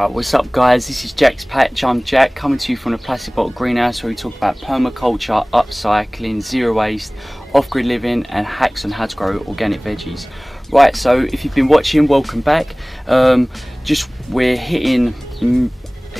Right, what's up guys? This is Jack's Patch. I'm Jack, coming to you from the Plastic Bottle Greenhouse where we talk about permaculture, upcycling, zero waste, off-grid living and hacks on how to grow organic veggies. Right, so if you've been watching, welcome back. Um, just we're hitting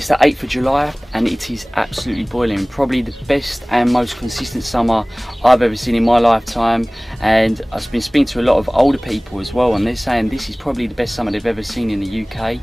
it's the 8th of July and it is absolutely boiling. Probably the best and most consistent summer I've ever seen in my lifetime. And I've been speaking to a lot of older people as well and they're saying this is probably the best summer they've ever seen in the UK.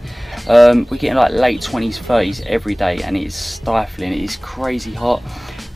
Um, we're getting like late 20s, 30s every day and it's stifling. It is crazy hot.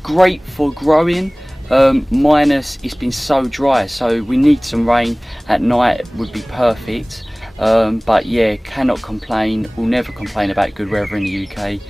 Great for growing. Um, minus it's been so dry so we need some rain at night would be perfect um, but yeah cannot complain. We'll never complain about good weather in the UK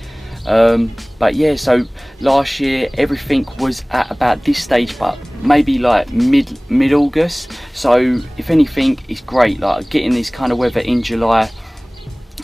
um, but yeah so last year everything was at about this stage but maybe like mid mid August so if anything it's great. Like getting this kind of weather in July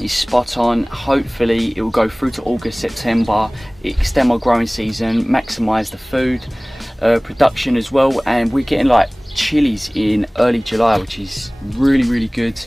is spot on. Hopefully it will go through to August September extend my growing season maximize the food uh, production as well. And we're getting like chilies in early July which is really really good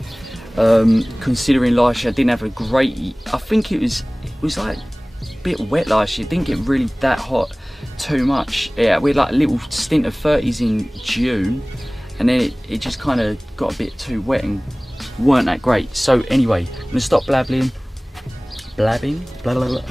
um, considering last year I didn't have a great I think it was it was like a bit wet last year. It didn't get really that hot too much. Yeah we had like a little stint of 30s in June and then it, it just kind of got a bit too wet and weren't that great. So anyway I'm gonna stop blabbling. Blabbing? Blah, blah, blah.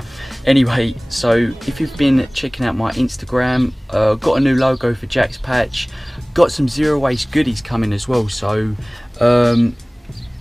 anyway so if you've been checking out my Instagram uh, got a new logo for Jack's Patch. Got some zero waste goodies coming as well so um,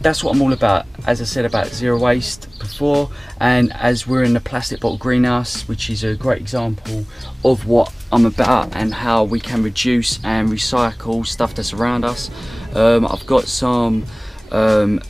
that's what I'm all about. As I said about zero waste before and as we're in the plastic bottle greenhouse which is a great example of what I'm about and how we can reduce and recycle stuff that's around us. Um, I've got some um,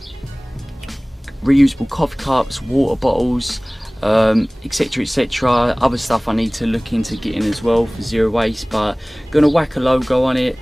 reusable coffee cups water bottles etc um, etc other stuff I need to look into getting as well for zero waste but gonna whack a logo on it.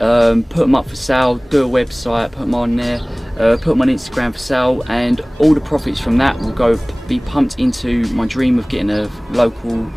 Um, put them up for sale do a website put them on there uh, put them on Instagram for sale and all the profits from that will go be pumped into my dream of getting a local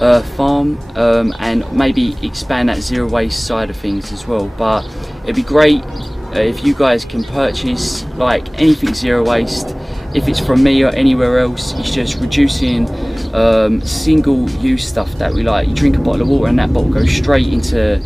uh, farm um, and maybe expand that zero waste side of things as well. But it'd be great uh, if you guys can purchase like anything zero waste if it's from me or anywhere else it's just reducing um, single use stuff that we like. You drink a bottle of water and that bottle goes straight into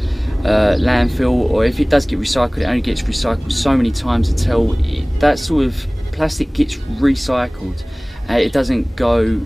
uh, landfill or if it does get recycled it only gets recycled so many times until it, that sort of plastic gets recycled. Uh, it doesn't go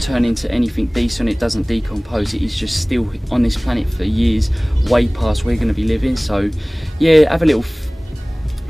turn into anything decent. It doesn't decompose. It is just still on this planet for years way past we're going to be living. So yeah have a little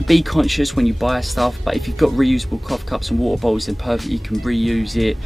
be conscious when you buy stuff. But if you've got reusable coffee cups and water bowls then perfect you can reuse it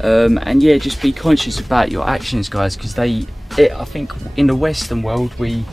um, and yeah just be conscious about your actions guys because they it, I think in the Western world we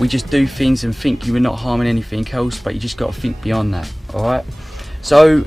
we just do things and think you are not harming anything else, but you just got to think beyond that. All right. So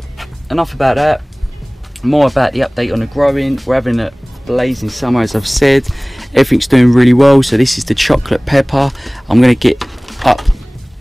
enough about that. More about the update on the growing. We're having a blazing summer, as I've said. Everything's doing really well. So this is the chocolate pepper. I'm going to get up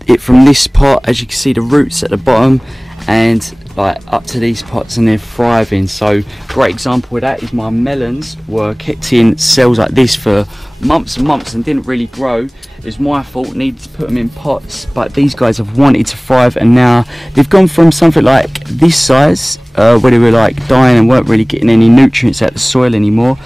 it from this pot. As you can see, the roots at the bottom and like up to these pots and they're thriving. So great example of that is my melons were kept in cells like this for months and months and didn't really grow. It was my fault needed to put them in pots but these guys have wanted to thrive and now they've gone from something like this size uh, where they were like dying and weren't really getting any nutrients out the soil anymore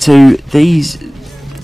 to these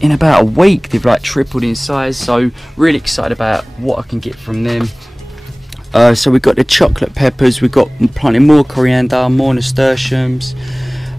in about a week they've like tripled in size. So really excited about what I can get from them uh, so we've got the chocolate peppers, we've got planting more coriander, more nasturtiums,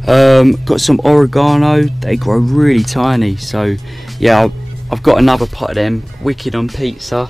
um, got some oregano, they grow really tiny. So yeah, I've got another pot of them, wicked on pizza.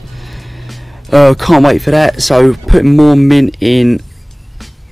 Uh, can't wait for that. So putting more mint in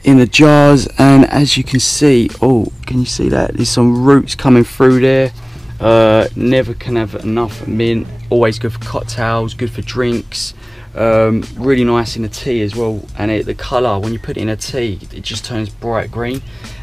in the jars and as you can see, oh, can you see that? There's some roots coming through there. Uh, never can have enough mint. Always good for cocktails, good for drinks um, really nice in a tea as well and it, the colour when you put it in a tea it just turns bright green.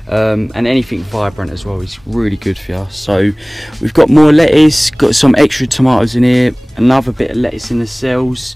Um, and anything vibrant as well is really good for you so we've got more lettuce got some extra tomatoes in here another bit of lettuce in the cells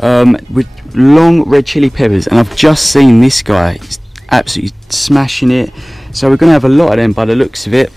um, with long red chili peppers. And I've just seen this guy He's absolutely smashing it. So we're gonna have a lot of them by the looks of it.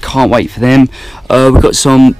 Can't wait for them. Uh, we've got some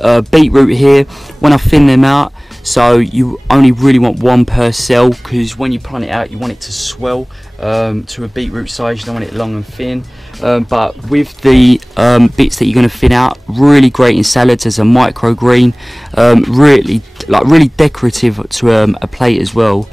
uh, beetroot here. When I thin them out so you only really want one per cell because when you plant it out you want it to swell um, to a beetroot size you don't want it long and thin. Um, but with the um, bits that you're going to thin out really great in salads as a microgreen um, really like really decorative to um, a plate as well.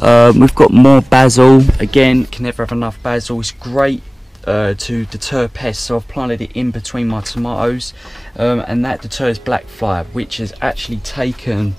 Um, we've got more basil. Again can never have enough basil. It's great uh, to deter pests so I've planted it in between my tomatoes. Um, and that deters black fly which has actually taken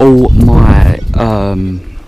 all my um,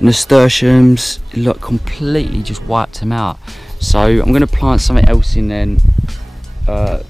nasturtiums look completely just wiped them out. So I'm going to plant something else in then uh,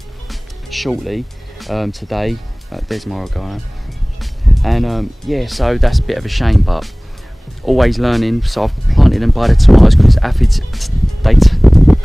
shortly um, today uh, there's my oregano and um, yeah so that's a bit of a shame but always learning. So I've planted them by the tomatoes because aphids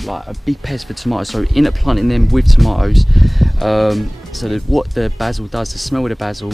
like a big pest for tomatoes so in it planting them with tomatoes. Um, so that what the basil does the smell of the basil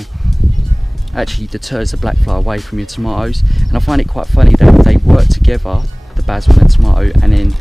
actually deters the black fly away from your tomatoes. And I find it quite funny that they work together the basil and the tomato and then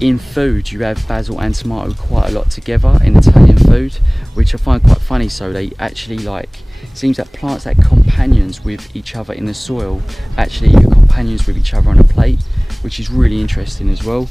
in food you have basil and tomato quite a lot together in Italian food which I find quite funny. So they actually like seems that plants that companions with each other in the soil actually are companions with each other on a plate which is really interesting as well.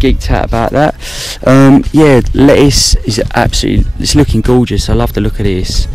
Geeked out about that. Um, yeah lettuce is absolutely it's looking gorgeous. I love the look of this.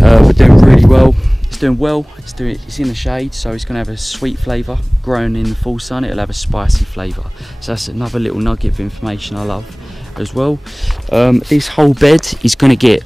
Uh, we're doing really well. It's doing well. It's doing it's in the shade so it's going to have a sweet flavor grown in the full sun it'll have a spicy flavor so that's another little nugget of information i love as well um, this whole bed is going to get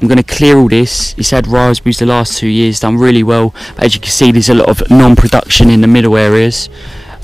I'm going to clear all this. It's had raspberries the last two years, done really well. But as you can see, there's a lot of non-production in the middle areas.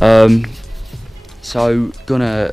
Um, so, gonna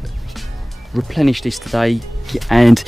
replenish this today, and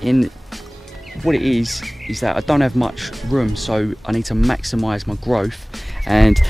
in what it is is that I don't have much room so I need to maximize my growth and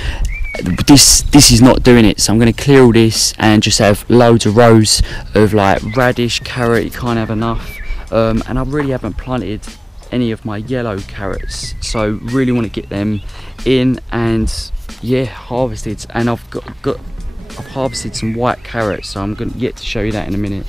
this this is not doing it. So I'm going to clear all this and just have loads of rows of like radish carrot you can't have enough. Um, and I really haven't planted any of my yellow carrots. So really want to get them in and yeah harvested. And I've got, got I've harvested some white carrots so I'm going to get to show you that in a minute.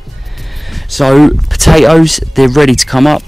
So potatoes they're ready to come up.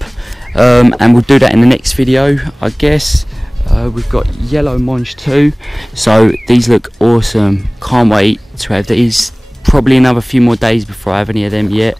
Um, and we'll do that in the next video I guess uh, we've got yellow mangetout. So these look awesome. Can't wait to have these probably another few more days before I have any of them yet.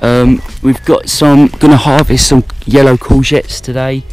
Um, we've got some gonna harvest some yellow courgettes today.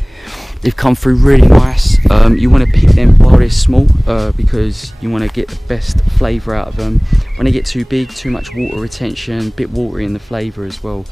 They've come through really nice. Um, you want to pick them while they're small uh, because you want to get the best flavour out of them. When they get too big too much water retention bit watery in the flavour as well.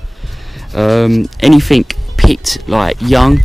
Um, anything picked like young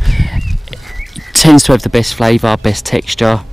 tends to have the best flavour best texture.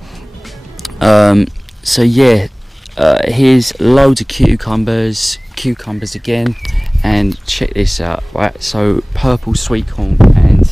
Um, so yeah uh, here's loads of cucumbers cucumbers again and check this out right? So purple sweet corn and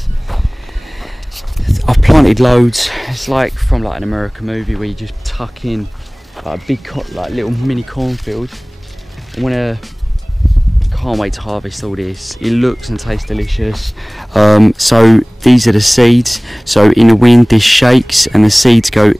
I've planted loads. It's like from like an American movie where you just tuck in like a big like little mini cornfield. I want to can't wait to harvest all this. It looks and tastes delicious. Um, so these are the seeds. So in the wind this shakes and the seeds go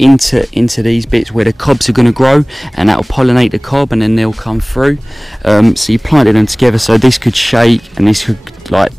into into these bits where the cobs are going to grow and that will pollinate the cob and then they'll come through. Um, so you planted them together. So this could shake and this could like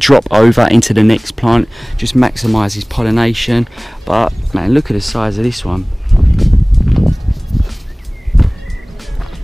drop over into the next plant. Just maximizes pollination. But man look at the size of this one.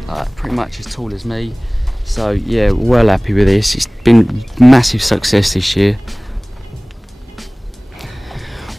Uh, pretty much as tall as me so yeah well happy with this. It's been massive success this year.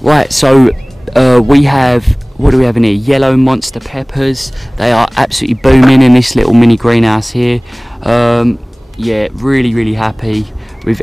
Right so uh, we have what do we have in here? Yellow monster peppers. They are absolutely booming in this little mini greenhouse here. Um, yeah really really happy with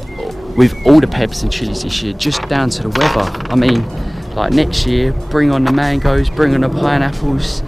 with all the peppers and chilies this year just down to the weather. I mean like next year bring on the mangoes bring on the pineapples.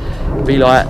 Be like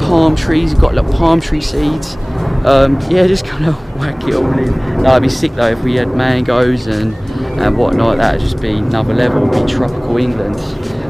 palm trees you've got like palm tree seeds. Um, yeah just kind of whack it all in. No, it'd be sick though if we had mangoes and and whatnot. That'd just be another level. It'd be tropical England.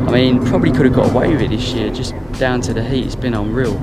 I mean probably could have got away with it this year just down to the heat. It's been unreal.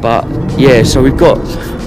But yeah so we've got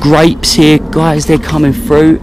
grapes here guys. They're coming through.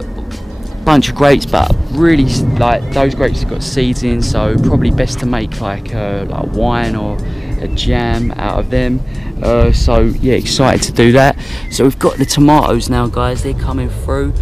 Bunch of grapes but really like those grapes have got seeds in so probably best to make like uh, like wine or a jam out of them uh, so yeah excited to do that so we've got the tomatoes now guys they're coming through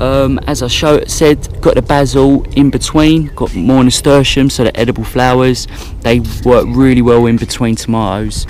Um, as I show, said, got the basil in between, got more nasturtium, so the edible flowers. They work really well in between tomatoes.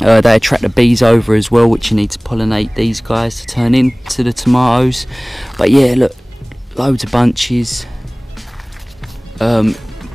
Uh, they attract the bees over as well, which you need to pollinate these guys to turn into the tomatoes. But yeah, look, loads of bunches. Um,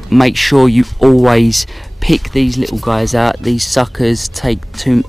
make sure you always pick these little guys out. These suckers take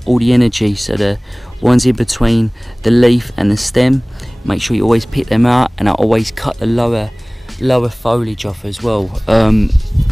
all the energy, so the ones in between the leaf and the stem make sure you always pick them out. And I always cut the lower lower foliage off as well. Um,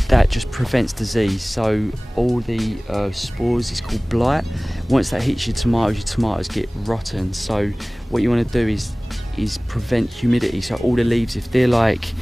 that just prevents disease. So all the uh, spores is called blight. Once that hits your tomatoes your tomatoes get rotten. So what you want to do is is prevent humidity. So all the leaves if they're like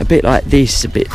a bit like this a bit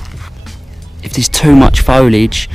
if there's too much foliage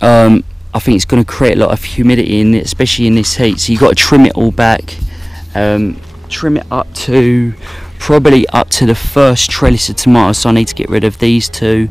um, I think it's going to create a lot of humidity in it especially in this heat. So you've got to trim it all back um, trim it up to probably up to the first trellis of tomatoes. So I need to get rid of these two.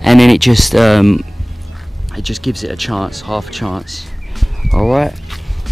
And then it just um, it just gives it a chance half a chance. All right.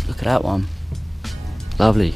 Look at that one. Lovely.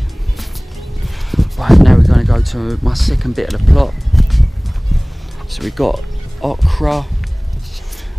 Right now we're going to go to my second bit of the plot. So we've got okra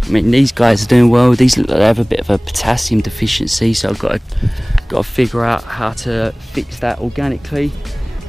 I mean these guys are doing well. These look like they have a bit of a potassium deficiency so I've got to got to figure out how to fix that organically.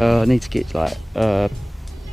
Uh, I need to get like uh,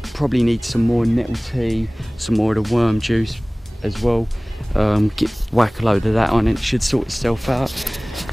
probably need some more nettle tea some more of the worm juice as well. Um, get whack a load of that on and it should sort itself out.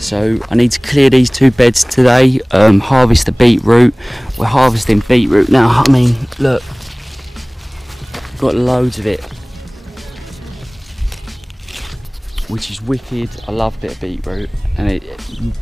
So I need to clear these two beds today um, harvest the beetroot. We're harvesting beetroot now. I mean look got loads of it which is wicked. I love a bit of beetroot, and it,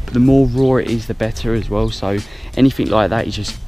the more raw it is, the better as well. So anything like that is just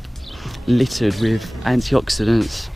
littered with antioxidants.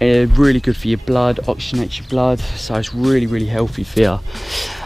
Uh, really good for your blood, oxygenates your blood, so it's really, really healthy for you.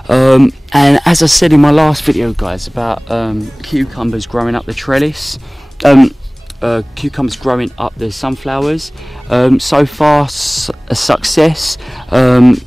Um, and as I said in my last video, guys, about um, cucumbers growing up the trellis, um, uh, cucumbers growing up the sunflowers. Um, so far, a success. Um,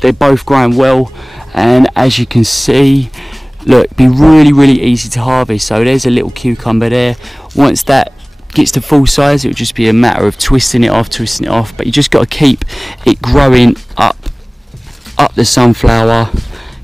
they're both growing well and as you can see look be really really easy to harvest. So there's a little cucumber there. Once that gets to full size it will just be a matter of twisting it off twisting it off. But you just got to keep it growing up up the sunflower.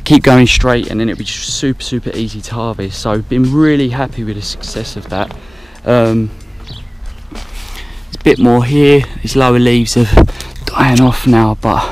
Keep going straight and then it'll be super super easy to harvest. So been really happy with the success of that. Um, there's a bit more here. These lower leaves are dying off now but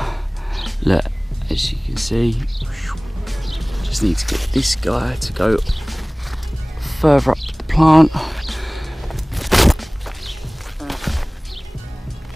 look as you can see just need to get this guy to go further up the plant.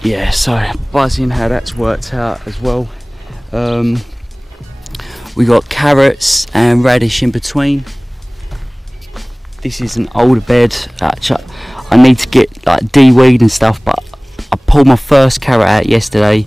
Yeah so buzzing how that's worked out as well. Um, we got carrots and radish in between. This is an older bed Actually, I need to get like de-weed and stuff but I pulled my first carrot out yesterday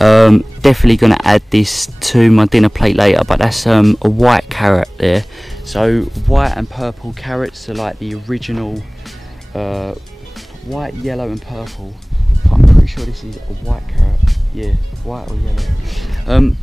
um, definitely going to add this to my dinner plate later but that's um, a white carrot there. So white and purple carrots are like the original uh, white yellow and purple. I'm pretty sure this is a white carrot. Yeah white or yellow. Um,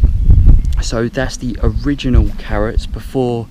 so that's the original carrots before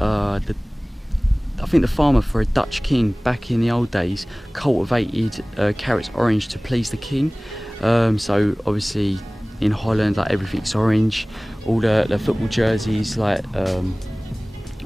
uh, the I think the farmer for a Dutch king back in the old days cultivated uh, carrots orange to please the king um, so obviously in Holland like everything's orange. All the, the football jerseys like um,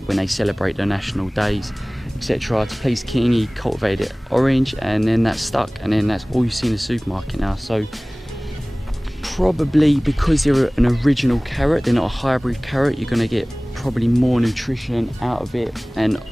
when they celebrate their national days etc to please king he cultivated orange and then that stuck and then that's all you see in the supermarket now. So probably because they're an original carrot they're not a hybrid carrot you're going to get probably more nutrition out of it and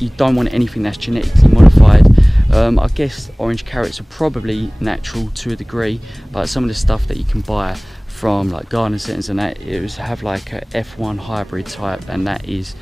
you don't want anything that's genetically modified um, I guess orange carrots are probably natural to a degree, but some of the stuff that you can buy from like garden centers and that is have like a F1 hybrid type, and that is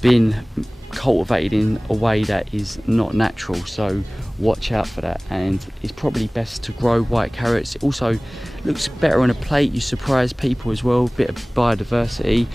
been cultivated in a way that is not natural. So watch out for that, and it's probably best to grow white carrots. It also looks better on a plate. You surprise people as well. Bit of biodiversity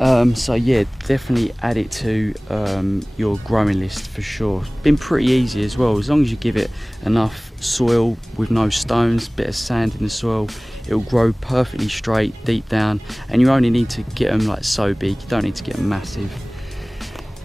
um, so yeah definitely add it to um, your growing list for sure. Been pretty easy as well. As long as you give it enough soil with no stones bit of sand in the soil it will grow perfectly straight deep down. And you only need to get them like so big. You don't need to get them massive.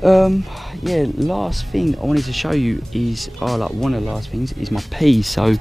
Um yeah last thing i wanted to show you is oh like one of the last things is my peas. So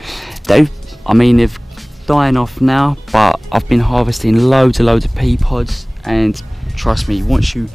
they've i mean they've dying off now but i've been harvesting loads and loads of pea pods and trust me once you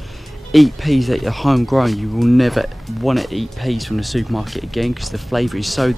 eat peas that are homegrown you will never want to eat peas from the supermarket again because the flavor is so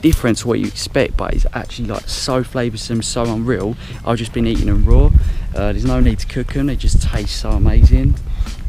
different to what you expect but it's actually like so flavoursome so unreal. I've just been eating them raw. Uh, there's no need to cook them they just taste so amazing.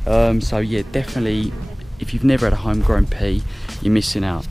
Um, so yeah definitely if you've never had a homegrown pea you're missing out.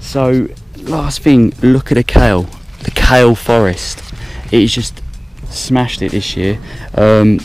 So last thing look at the kale the kale forest. It is just smashed it this year. Um,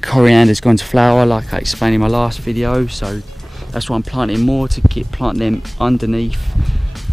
coriander's gone to flower like I explained in my last video so that's why I'm planting more to get planting them underneath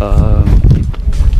um,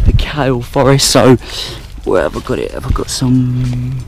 the kale forest. So where have I got it? Have I got some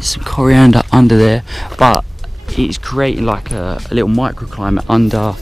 some coriander under there? But it's creating like a, a little microclimate under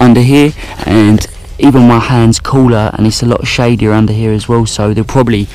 under here and even my hands cooler and it's a lot shadier under here as well. So they'll probably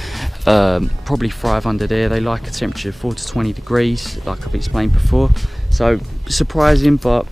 um, probably thrive under there. They like a temperature of 4 to 20 degrees like I've explained before. So surprising but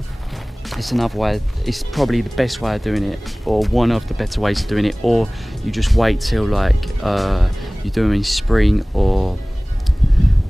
it's another way it's probably the best way of doing it or one of the better ways of doing it or you just wait till like uh, you do them in spring or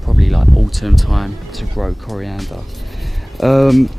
probably like autumn time to grow coriander. Um,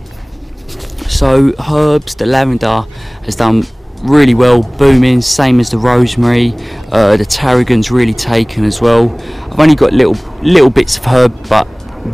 so herbs the lavender has done really well booming same as the rosemary uh, the tarragon's really taken as well. I've only got little little bits of herb but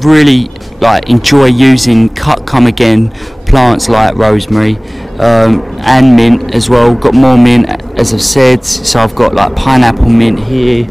really like enjoy using cut come again plants like rosemary um, and mint as well. Got more mint as I've said so I've got like pineapple mint here.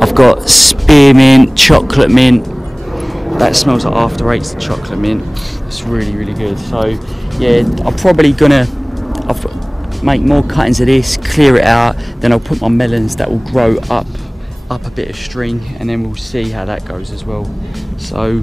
I've got spearmint chocolate mint. That smells like after eights chocolate mint. It's really really good. So yeah I'm probably gonna I've make more cuttings of this, clear it out, then I'll put my melons that will grow up up a bit of string and then we'll see how that goes as well. So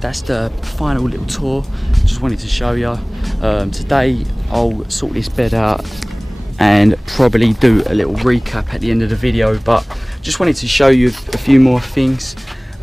that's the final little tour, just wanted to show you. Um, today I'll sort this bed out and probably do a little recap at the end of the video but just wanted to show you a few more things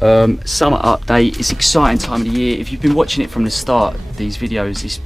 um, summer update it's exciting time of the year if you've been watching it from the start these videos it's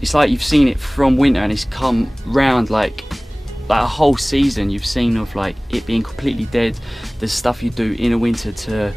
it's like you've seen it from winter and it's come round like like a whole season. You've seen of like it being completely dead the stuff you do in a winter to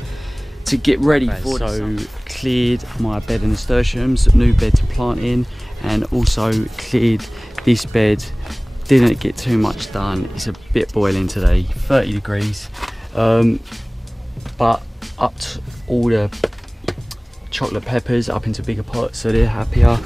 to get ready right, for so cleared my bed and nasturtiums new bed to plant in and also cleared this bed. Didn't get too much done. It's a bit boiling today 30 degrees. Um, but up all the chocolate peppers up into bigger pots so they're happier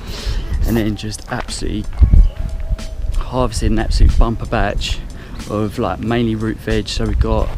and then just absolutely harvested an absolute bumper batch of like mainly root veg. So we've got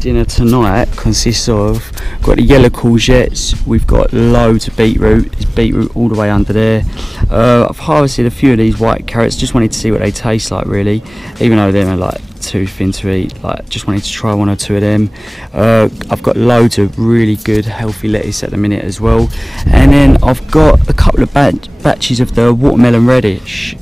dinner tonight consists of got the yellow courgettes we've got loads of beetroot there's beetroot all the way under there. Uh, I've harvested a few of these white carrots just wanted to see what they taste like really. Even though they're like too thin to eat like just wanted to try one or two of them. Uh, I've got loads of really good healthy lettuce at the minute as well. And then I've got a couple of batches of the watermelon radish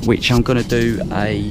which I'm gonna do a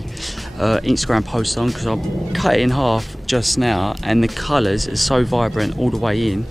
uh, Instagram post on because I cut it in half just now and the colours are so vibrant all the way in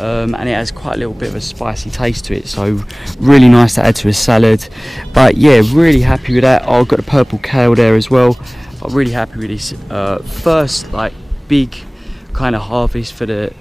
um, and it has quite a little bit of a spicy taste to it so really nice to add to a salad. But yeah really happy with that. Oh, I've got a purple kale there as well I'm really happy with this uh, first like big kind of harvest for the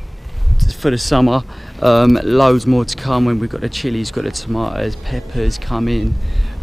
for the summer. Um, loads more to come when we've got the chilies got the tomatoes peppers coming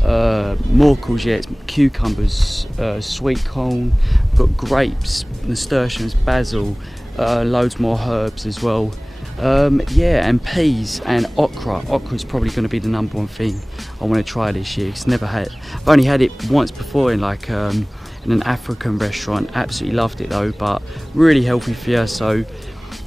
uh, more courgettes cucumbers uh, sweet corn. We've got grapes nasturtiums basil uh, loads more herbs as well. Um, yeah and peas and okra. Okra is probably going to be the number one thing I want to try this year. It's never had I've only had it once before in like um, in an African restaurant. Absolutely loved it though, but really healthy for you. So,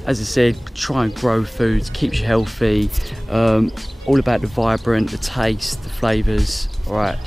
as I said, try and grow foods, keeps you healthy. Um, all about the vibrant, the taste, the flavours. All right.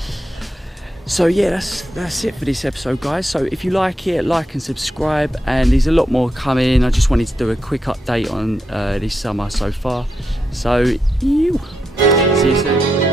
So yeah, that's that's it for this episode, guys. So if you like it, like and subscribe. And there's a lot more coming. I just wanted to do a quick update on uh, this summer so far. So, you see you soon.